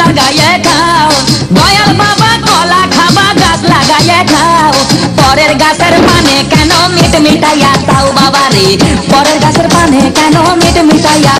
খাও। দয়াল বাবা, কলা খাবা, গাছ লাগাইয়ে খাও। পরের গাছের মানে কেন মিট মিটাইয়া তাও বাবা রে পরের গাছ